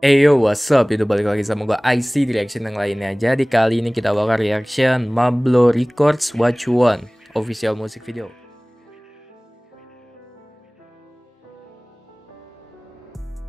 Eyo, what's up? Itu balik lagi sama gue IC di reaction yang lainnya. Jadi kali ini kita bakal reaction Mablo Records You Want official music video.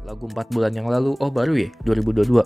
Lagu 4 bulan yang lalu, oh baru ya, 2022.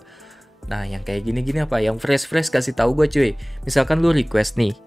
Nah, yang kayak gini-gini apa? Yang fresh-fresh kasih tahu gue cuy. Misalkan lu request nih,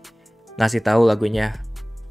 ngasih tahu lagunya.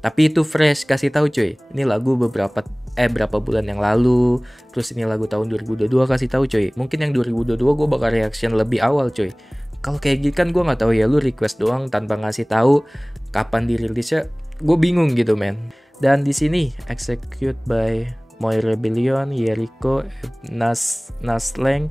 Tapi itu fresh, kasih tahu cuy. Ini lagu beberapa eh berapa bulan yang lalu. Terus ini lagu tahun 2022 kasih tahu cuy. Mungkin yang 2022 gue bakal reaction lebih awal cuy. Kalau kayak gitu kan gue nggak tahu ya lu request doang tanpa ngasih tahu kapan dirilisnya. Gue bingung gitu men. Dan di sini execute by Moy Rebellion, Yeriko, Nas Nasleng,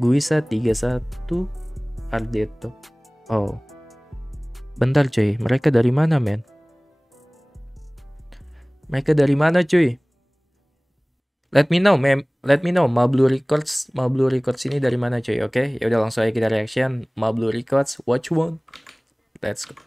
Guisa 31, Ardeto. Oh. Bentar cuy, mereka dari mana men? Mereka dari mana cuy? Let me know, mem. Let me know, Mablu Records, Mablu Records ini dari mana cuy? Oke, okay? ya udah langsung aja kita reaction. Mablu Records, what you want? Let's go.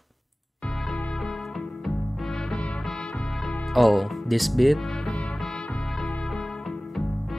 Oh, this beat.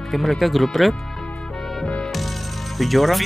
Oke, mereka grup rap. Tujuh orang.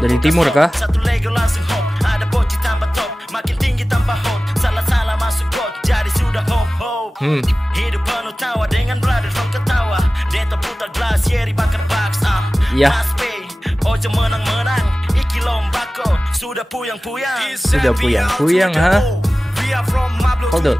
Dari timur kah? Hmm. Ya. Ojo menang-menang, iki lombako Sudah puyang-puyang Sudah puyang-puyang ha? Hold on.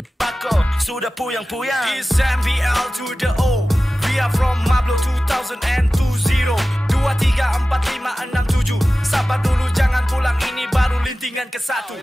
Sudah puyang-puyang Is MBL to the O We are from Mablo 2020 Dua, tiga, empat, lima, enam, tujuh Sabar dulu jangan pulang Ini baru lintingan ke satu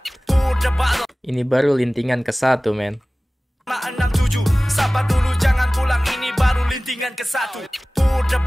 Ini baru lintingan ke satu men. 667 Sabar dulu jangan pulang. Ini baru lintingan ke satu. The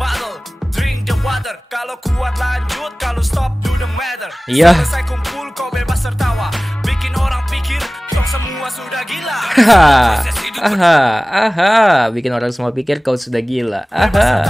water. Kalau kuat lanjut, kalau stop do the matter. Iya. Selesai kumpul kau bebas tertawa. Bikin orang pikir kau semua sudah gila. Aha, aha. Bikin orang semua pikir kau sudah gila. Aha.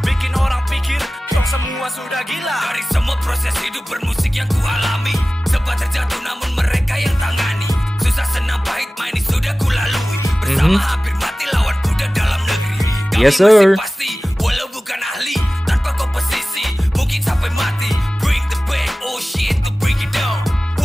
Bikin orang pikir kau semua sudah gila. Dari semua proses hidup bermusik yang kualami. Sempat terjatuh namun mereka yang tangani. Susah senang pahit main sudah kulalui. Bersama mm-hmm. hampir mati lawan kuda dalam negeri. Kami Yes sir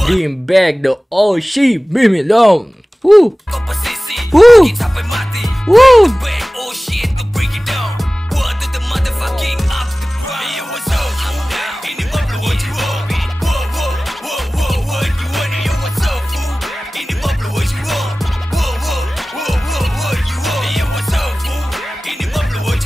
Bring back the old sheep, leave me alone. Woo! Woo! Woo!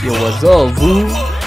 Yo, what's up, boo?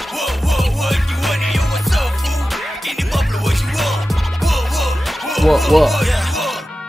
Whoa, whoa.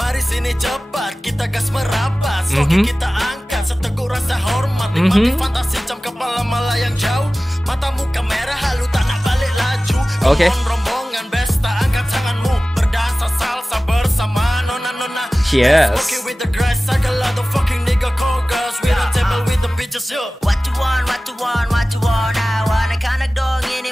Mari sini cepat kita gas merapat Semakin mm -hmm. kita angkat seteguh rasa hormat Nikmati mm -hmm. fantasi jam kepala melayang jauh Mata muka merah halu tak nak balik laju Oke okay. rombongan besta angkat tanganmu Berdansa salsa bersama nona-nona Yes Smoking with the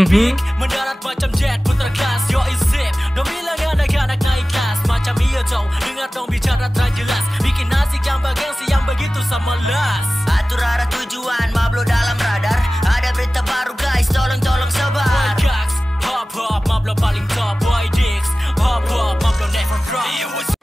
mm -hmm. Big, mendarat macam jet putar gas Yo is zip, dong bilang anak-anak naik kelas Macam iya dong, dengar dong bicara tak jelas. Bikin asik yang gengsi yang begitu sama las. Atur arah tujuan, Mablo dalam radar. Ada berita baru guys, tolong-tolong sebar. Boy Gax, hop hop, Mablo paling top. Boy Dix, hop hop, Mablo never drop.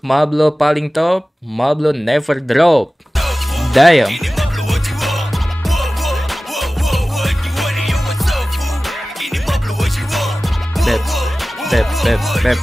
Mablo paling top, Mablo never drop. Damn beb, beb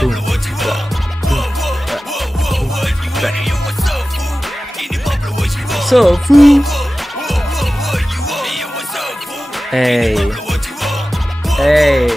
Boom, So, fool Hey. Hey.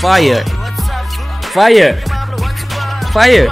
Fire. Fire. Fire.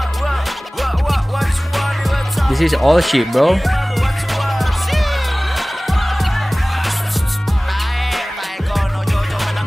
This is all shit bro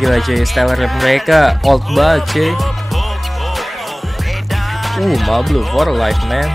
Gila cuy, style rap mereka old banget cuy Uh, Mablu for life man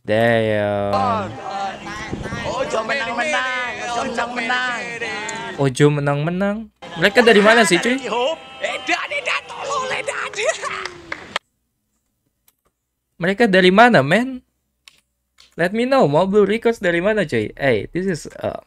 Damn Oh, menang-menang Ojo menang-menang. Ojo menang-menang. Mereka dari mana sih, cuy? Mereka dari mana, men? Let me know. Mau Blue Records dari mana, cuy? Hey, this is uh,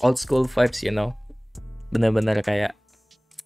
old school vibes, you know. Bener-bener kayak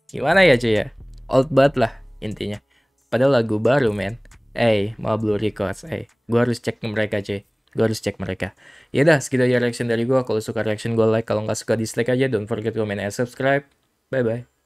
gimana ya, cuy ya? Old banget lah intinya. Padahal lagu baru, men. Hey, mau Blue Records. Hey, gua harus cek mereka, cuy. Gua harus cek mereka. Ya udah, segitu aja reaction dari gua. Kalau suka reaction gua like, kalau nggak suka dislike aja. Don't forget comment and subscribe. Bye bye.